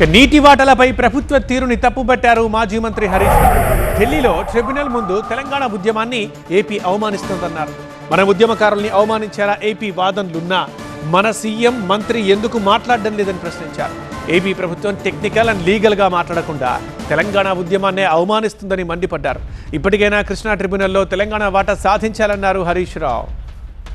నీటి వాటలపై ప్రభుత్వ తీరుని తప్పుబట్టారు మాజీ మంత్రి హరీష్ రావు. ఢిల్లీలో ట్రిబ్యునల్ ముందు తెలంగాణ ఉద్యమాన్ని ఏపీ అవమానిస్తోందన్నారు. మన ఉద్యమకారుల్ని అవమానించారా ఏపీ వాదనలున్నా మన సీఎం మంత్రి ఎందుకు మాట్లాడడం లేదని ప్రశ్నించారు. ఏపీ ప్రభుత్వం టెక్నికల్ అండ్ లీగల్గా మాట్లాడకుండా తెలంగాణ ఉద్యమాన్నే అవమానిస్తుందని మండిపడ్డారు. ఇప్పటికైనా కృష్ణా ట్రిబ్యునల్లో తెలంగాణ వాటా సాధించాలన్నారు హరీష్ రావు.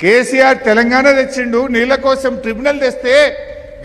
కేసీఆర్ తెలంగాణ తెచ్చిండు నీళ్ళ కోసం ట్రిబ్యునల్ తెస్తే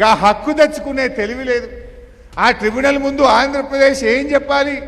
గా హక్కు తెచ్చుకునే తెలివి లేదు. ఆ ట్రిబ్యునల్ ముందు ఆంధ్రప్రదేశ్ ఏం చెప్పాలి?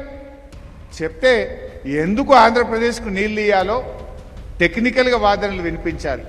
చెప్తే ఎందుకు ఆంధ్రప్రదేశ్కు నీళ్ళు ఇయ్యాలో? టెక్నికల్గా వాదనలు వినిపించాలి.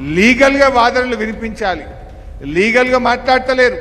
లీగల్గా వాదనలు వినిపించాలి. లీగల్గా మాట్లాడతలేరు.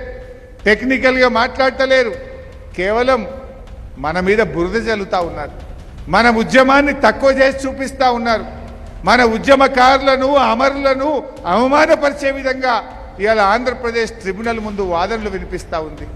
టెక్నికల్గా మాట్లాడతలేరు. కేవలం మన మీద బురద జల్లుతూ ఉన్నారు. మన ఉద్యమాన్ని తక్కువ చేసి చూపిస్తా ఉన్నారు. మన ఉద్యమకారులను అమరులను అవమానపరిచే విధంగా ఇవాళ ఆంధ్రప్రదేశ్ ట్రిబ్యునల్ ముందు వాదనలు వినిపిస్తా ఉంది.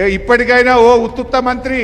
ఏ ఇప్పటికైనా ఓ ఉత్తుత్త మంత్రి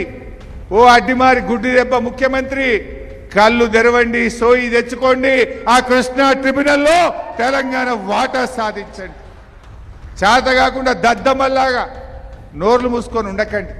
ఓ అడ్డిమారి గుడ్డి దెబ్బ ముఖ్యమంత్రి కళ్ళు తెరవండి సోయి తెచ్చుకోండి ఆ కృష్ణా ట్రిబ్యునల్లో తెలంగాణ వాటా సాధించండి. చేత కాకుండా దద్దమ్మల్లాగా నోర్లు మూసుకొని ఉండకండి.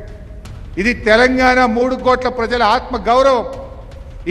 ఇది తెలంగాణ మూడు కోట్ల ప్రజల ఆత్మ గౌరవం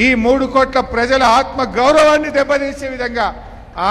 ఈ మూడు కోట్ల ప్రజల ఆత్మ గౌరవాన్ని దెబ్బతీసే విధంగా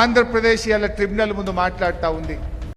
ఆంధ్రప్రదేశ్ ఇలా ట్రిబ్యునల్ ముందు మాట్లాడుతూ ఉంది.